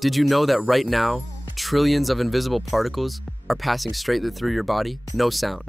Did you know that right now, trillions of invisible particles are passing straight through your body? No sound,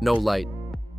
no light,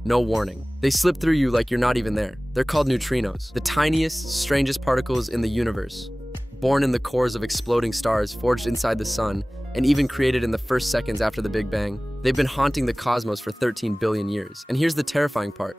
no warning. They slip through you like you're not even there. They're called neutrinos, the tiniest, strangest particles in the universe. Born in the cores of exploding stars forged inside the sun, and even created in the first seconds after the Big Bang, they've been haunting the cosmos for 13 billion years. And here's the terrifying part.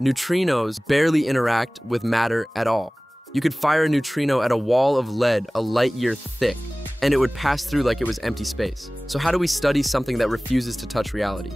Neutrinos barely interact with matter at all. You could fire a neutrino at a wall of lead a light year thick, and it would pass through like it was empty space. So how do we study something that refuses to touch reality?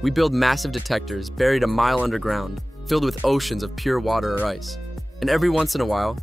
We build massive detectors buried a mile underground, filled with oceans of pure water or ice. And every once in a while,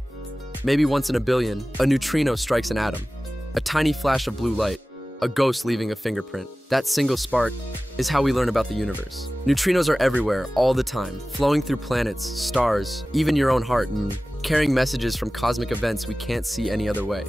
maybe once in a billion, a neutrino strikes an atom. A tiny flash of blue light, a ghost leaving a fingerprint. That single spark is how we learn about the universe. Neutrinos are everywhere, all the time, flowing through planets, stars, even your own heart, and carrying messages from cosmic events we can't see any other way.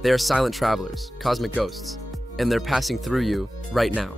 They are silent travelers, cosmic ghosts, and they're passing through you right now.